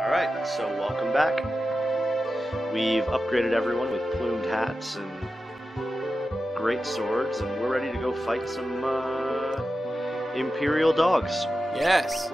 Alright, so welcome back. We've upgraded everyone with plumed hats and great swords, and we're ready to go fight some uh, Imperial dogs. Yes.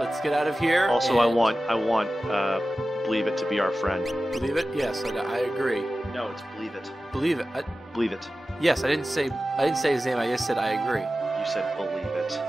Let's get out of here. Also, I want I want uh, Believe It to be our friend. Believe it? Yes, I, I agree. No, it's Believe It. Believe it. I, Believe It. yes, I didn't say I didn't say his name. I just said I agree. You said Believe It.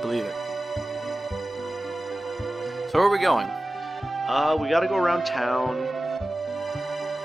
Believe it. So where are we going? Uh, we got to go around town,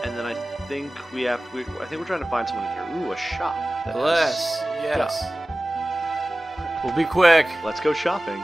and then I think we have. We, I think we're trying to find someone in here. Ooh, a shop. that Bless. Yes. We'll be quick. Let's go shopping.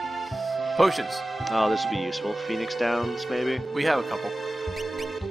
Potions. Oh, this would be useful. Phoenix Downs, maybe. We have a couple.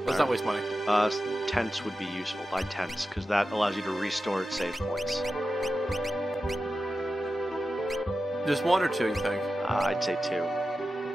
Let's not waste money. Uh, tents would be useful. Buy tents because that allows you to restore save points. Just one or two, you think? Uh, I'd say two.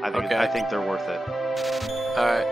I think Okay. I think they're worth it. All right,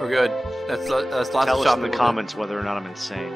we're good. That's that's lots Tell of us in the comments whether or not I'm insane.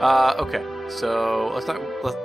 Uh, okay. So let's not let's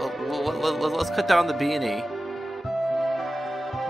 let, let, let, let's cut down the B and E.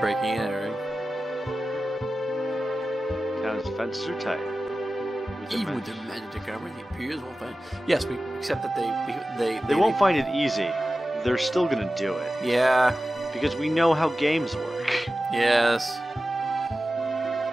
Breaking and entering. Town's defenses are tight. Even with their magic armor, the Imperials won't find. Yes, we accept that they they they, they won't find it easy. They're still gonna do it Yeah. because we know how games work. Yes.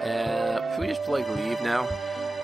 Uh, should we just like leave now?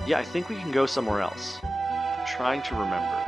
Yeah, I think we can go somewhere else. I'm trying to remember.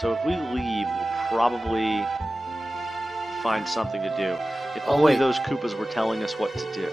So if we leave, we'll probably find something to do. If Oh, only wait. those Koopas were telling us what to do.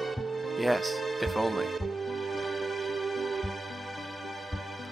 Yes, if only.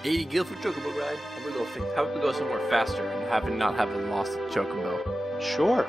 80 gil for Chocobo ride. How about we go think? How about we go somewhere faster and having not having lost the Chocobo? Sure.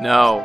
No.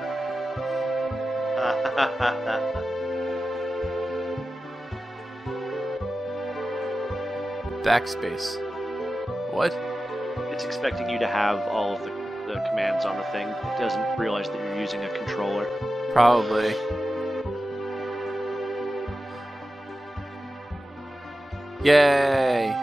Backspace. What? it's expecting you to have all of the, the commands on the thing. It doesn't realize that you're using a controller. Probably. Yay!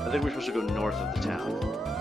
I think we're supposed to go north of the town.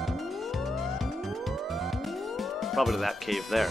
Probably to that cave there.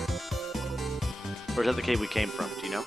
Or is that the cave we came from? Do you know?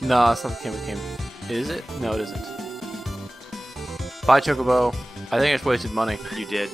No, it's not the cave we came. from. Is it? No, it isn't. Bye, Chocobo. I think it's wasted money. You did.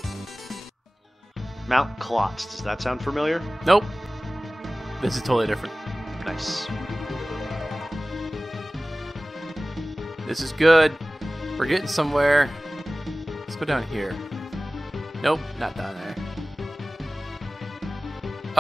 Mount Koltz. Does that sound familiar? Nope. This is totally different. Nice. This is good. We're getting somewhere. Let's go down here. Nope, not down there.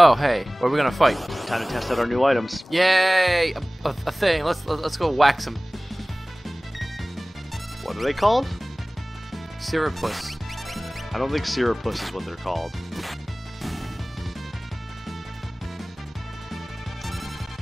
Oh, hey, what are we gonna fight? Time to test out our new items. Yay! A, a, a thing. Let's let- let's go wax him. What are they called? Syrupus. I don't think Syrupus is what they're called.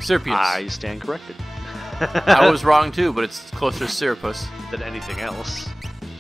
Syrupus. I stand corrected. I was wrong too, but it's closer to Syrupus. than anything else.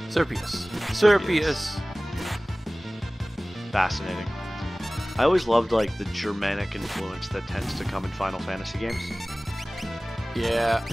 Syrupus. Syrupus. Fascinating. I always loved like the Germanic influence that tends to come in Final Fantasy games. Yeah.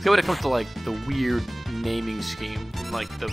See when it comes to like the weird naming scheme, and, like the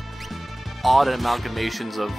odd amalgamations of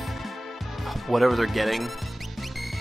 whatever they're getting,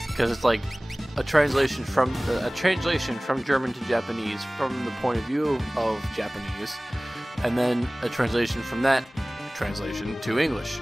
because it's like a translation from a translation from German to Japanese from the point of view of Japanese, and then a translation from that translation to English,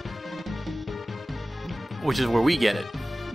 which is where we get it.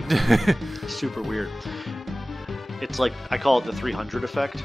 Super weird. It's like I call it the 300 effect.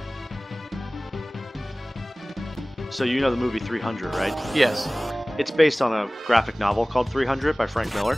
So you know the movie 300, right? yes. It's based on a graphic novel called 300 by Frank Miller,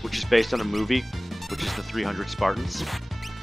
which is based on a movie, which is the 300 Spartans,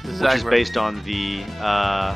which is based on the uh,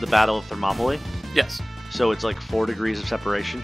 the Battle of Thermopylae. Yes. So it's like four degrees of separation.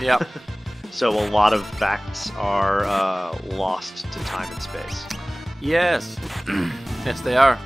Yeah. So a lot of facts are uh, lost to time and space. yes. yes, they are.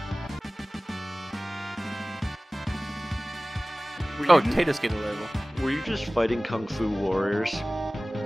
Were Oh, you, Tatus get a label. were you just fighting kung fu warriors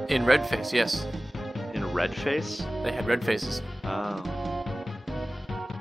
In red face, yes. in red face? They had red faces. Oh,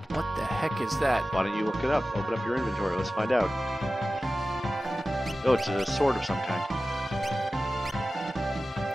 What the heck is that? why don't you look it up? Open up your inventory. Let's find out. Oh, it's a sword of some kind.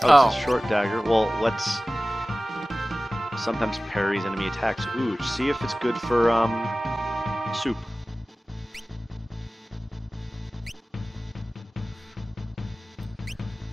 Oh, it's Oh. a short dagger. Well, let's Sometimes parries enemy attacks. Ooh, see if it's good for um soup.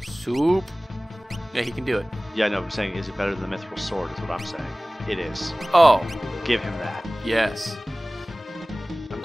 Soup. Yeah, he can do it. Yeah, I know. I'm saying, is it better than the Mithril Sword? Is what I'm saying. It is. Oh, Give him that. yes.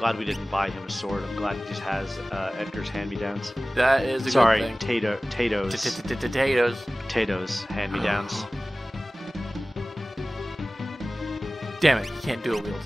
Glad we didn't buy him a sword. I'm glad he just has uh, Edgar's hand-me-downs. That is a Sorry, good thing. Tato, Tato's, Potatoes. Tato's hand-me-downs. Damn it, he can't dual wield.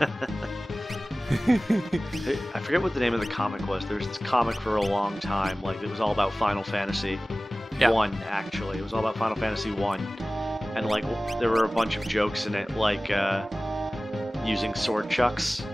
I forget what the name of the comic was. There was this comic for a long time, like it was all about Final Fantasy Yeah. One. Actually, it was all about Final Fantasy One, and like there were a bunch of jokes in it, like uh, using sword chucks,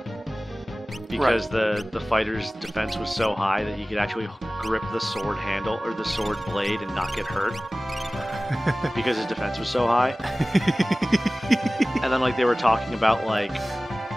because the the fighter's defense was so high that he could actually grip the sword handle or the sword blade and not get hurt because his defense was so high. and then like they were talking about like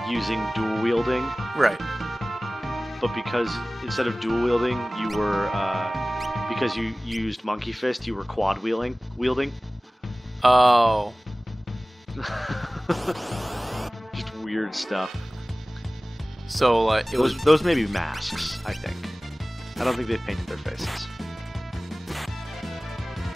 using dual wielding Right. but because instead of dual wielding, you were uh, because you used monkey fist, you were quad wielding. Wielding. Oh. Just weird stuff. So like it Those was those may be masks. I think. I don't think they've painted their faces.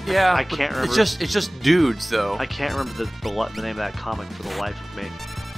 yeah. I can't remember. It's just it's just dudes though. I can't remember the the, the name of that comic for the life of me.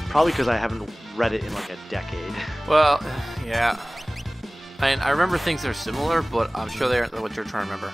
Probably because I haven't read it in like a decade. Well, yeah. I mean, I remember things that are similar, but I'm sure they aren't what you're trying to remember.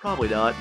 Probably not.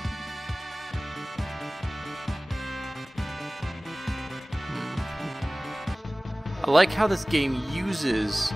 I like how this game uses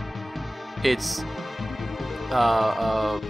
its uh, uh,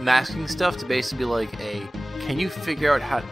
masking stuff to basically be like a. Can you figure out how?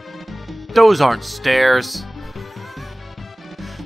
Those aren't stairs.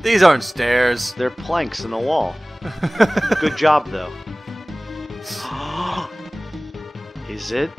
These aren't stairs. They're planks in a wall. Good job though. Is it?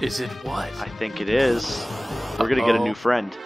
Is it what? I think it is. We're gonna get a new friend.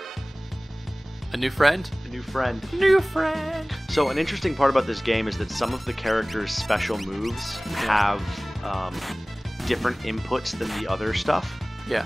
A new friend? A new friend. New friend. So an interesting part about this game is that some of the characters' special moves have um, different inputs than the other stuff. Yeah.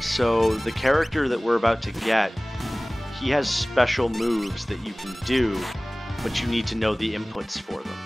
So the character that we're about to get, he has special moves that you can do, but you need to know the inputs for them.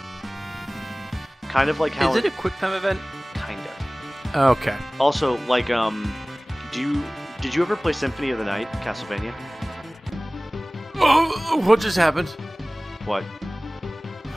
Kind of like how Is it a quick time event? kind of. Okay. Also, like um, do you did you ever play Symphony of the Night, Castlevania? Oh, what just happened? What?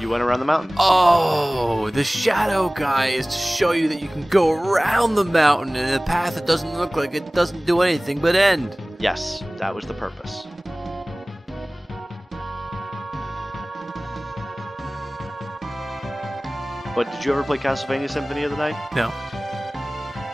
You went around the mountain. Oh, the shadow guy is to show you that you can go around the mountain in a path that doesn't look like it doesn't do anything but end. Yes, that was the purpose. But did you ever play Castlevania Symphony of the Night? No.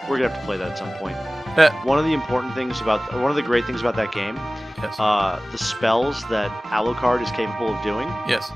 We're gonna have to play that at some point. Uh, One of the important things about, one of the great things about that game, yes. uh, the spells that Alucard is capable of doing, yes.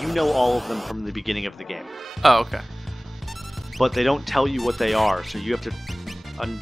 you know all of them from the beginning of the game. Oh, okay. But they don't tell you what they are, so you have to,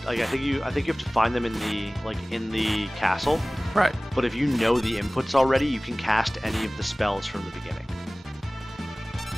like I think you, I think you have to find them in the, like in the castle. Right. But if you know the inputs already, you can cast any of the spells from the beginning.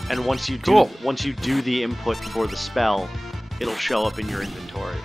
And once you do Cool. once you do the input for the spell, it'll show up in your inventory.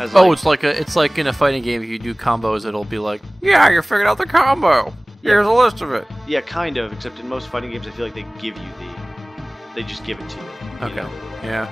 As Oh, like- it's like a, it's like in a fighting game. If you do combos, it'll be like, yeah, you figured out the combo. Here's a list of it. yeah, kind of. Except in most fighting games, I feel like they give you the, they just give it to you. you Okay. know? Yeah.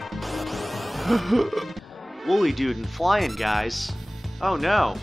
Woolly dude and flying guys. Oh no.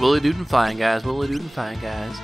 Willy Dude and Flying Guys. Willie Dude and Flying Guys.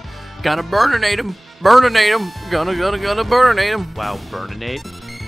Gonna burninate him. Burninate him. Gonna gonna gonna burninate him. Wow, burninate.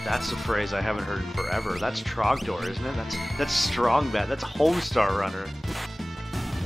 That's a phrase I haven't heard in forever. That's Trogdor, isn't it? That's that's Strong Bad. That's Homestar Runner.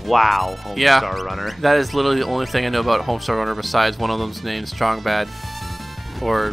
Wow, Homestar Yeah. Runner. That is literally the only thing I know about Homestar Runner besides one of them's named Strong Bad, or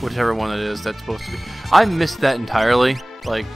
whichever one it is that's supposed to be. I missed that entirely. Like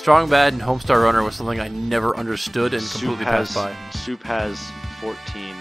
Strong Bad and Homestar Runner was something I never understood and Soup completely has passed by. Soup has 14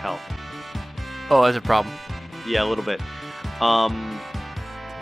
health. Oh, that's a problem. Yeah, a little bit. Um,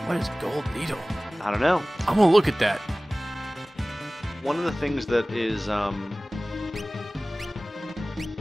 What is Gold Needle? I don't know. I'm gonna look at that. One of the things that is um,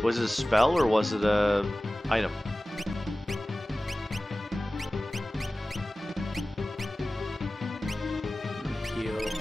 was it a spell or was it a item?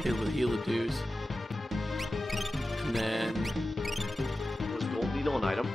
Heal heal the dues. And then Was Gold Needle an item?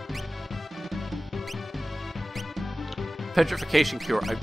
petrification cure. I,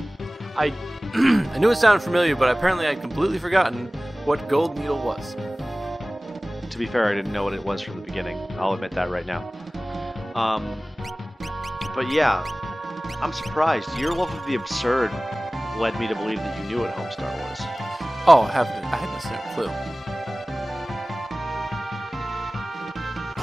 I, I knew it sounded familiar, but apparently I'd completely forgotten what gold needle was. To be fair, I didn't know what it was from the beginning. I'll admit that right now. Um, but yeah, I'm surprised. Your love of the absurd led me to believe that you knew what Homestar was. Oh, I have I had no clue.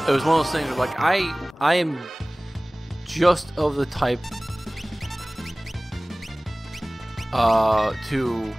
It was one of those things where, like, I, I am just of the type uh, to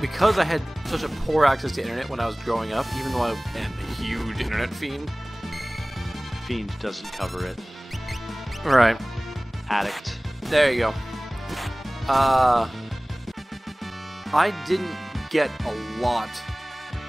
because I had such a poor access to internet when I was growing up, even though I am a huge internet fiend. Fiend doesn't cover it. Right. Addict. There you go. Uh, I didn't get a lot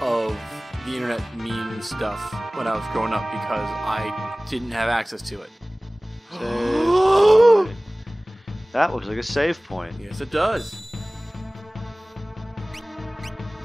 of the internet meme stuff when I was growing up because I didn't have access to it. Save point. That looks like a save point. Yes, it does.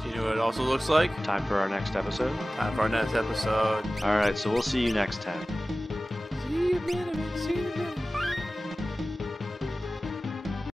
Do you know what it also looks like? Time for our next episode. Time for our next episode. All right, so we'll see you next time.